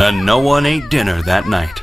and no one ate dinner that night.